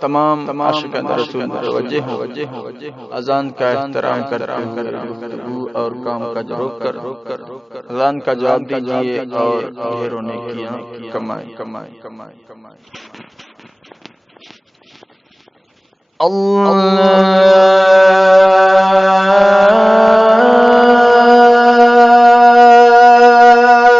تمام عاشقان رسول متوجہ ہو اذان کا احترام کرتے ہوئے اور کام کا روک کر۔ اذان کا جواب دیجیے اور ڈھیروں نے کیا۔ کمائے کمائے کمائے کمائے الله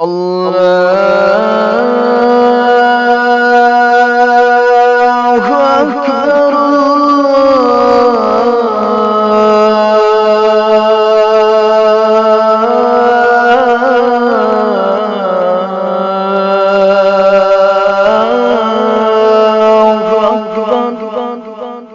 الله أكبر الله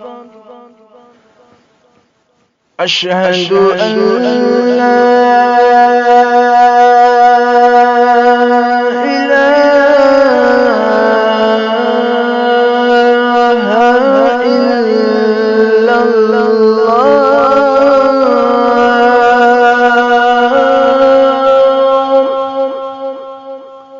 أكبر أشهد أن لا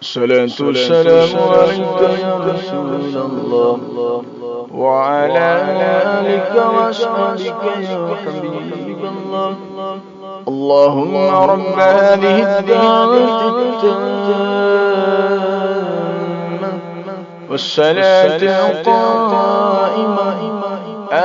الصلاة والسلام عليك يا رسول الله. وعلى آلك وأصحابك يا حبيب الله. اللهم رب هذه الدعوة التامة والصلاة القائمة.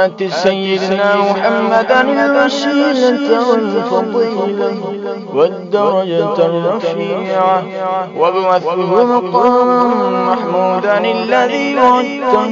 آت سيدنا محمدا الوسيلة والفضيلة والدرجة الرفيعة وابعثه مقام محمودا الذي وعدته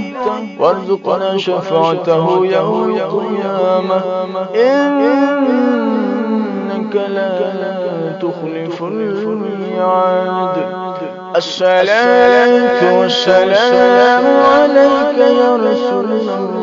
وارزقنا شفاعته يوم القيامة. إنك لا تخلف الميعاد. الصلاة والسلام عليك يا رسول الله.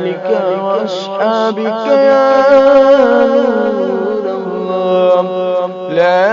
آلك وأصحابك يا نور الله. لا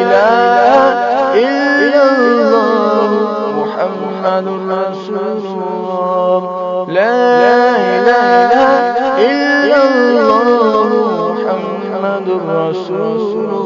إله إلا الله محمد رسول الله. لا إله إلا الله محمد رسول الله